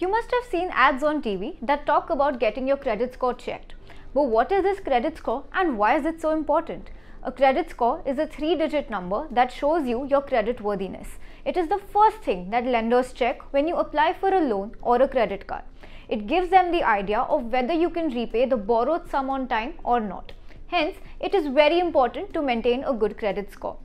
You must have seen ads on TV that talk about getting your credit score checked. But what is this credit score and why is it so important? A credit score is a three digit number that shows you your credit worthiness. It is the first thing that lenders check when you apply for a loan or a credit card. It gives them the idea of whether you can repay the borrowed sum on time or not. Hence, it is very important to maintain a good credit score.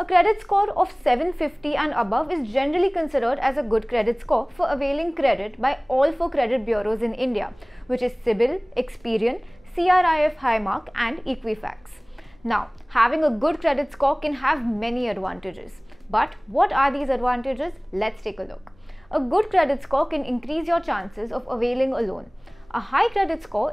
A credit score of 750 and above is generally considered as a good credit score for availing credit by all four credit bureaus in India, which is CIBIL, Experian, CRIF Highmark and Equifax. Now, having a good credit score can have many advantages. But what are these advantages? Let's take a look. A good credit score can increase your chances of availing a loan. A high credit score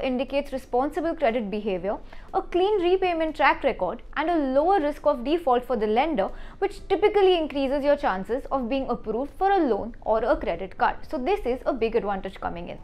indicates responsible credit behavior, a clean repayment track record, and a lower risk of default for the lender, which typically increases your chances of being approved for a loan or a credit card. So, this is a big advantage coming in.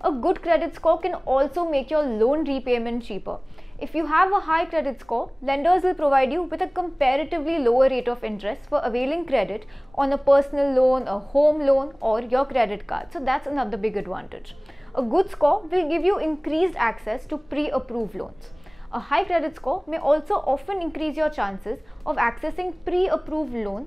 A good credit score can also make your loan repayment cheaper. If you have a high credit score, lenders will provide you with a comparatively lower rate of interest for availing credit on a personal loan, a home loan, or your credit card. So, that's another big advantage. A good score will give you increased access to pre-approved loans. A high credit score may also often increase your chances of accessing pre-approved loan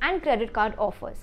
and credit card offers.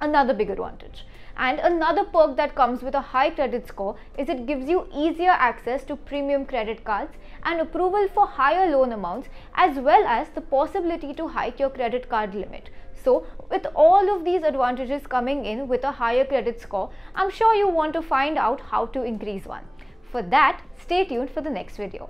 Another big advantage. And another perk that comes with a high credit score is it gives you easier access to premium credit cards and approval for higher loan amounts as well as the possibility to hike your credit card limit. So, with all of these advantages coming in with a higher credit score, I'm sure you want to find out how to increase one. For that, stay tuned for the next video.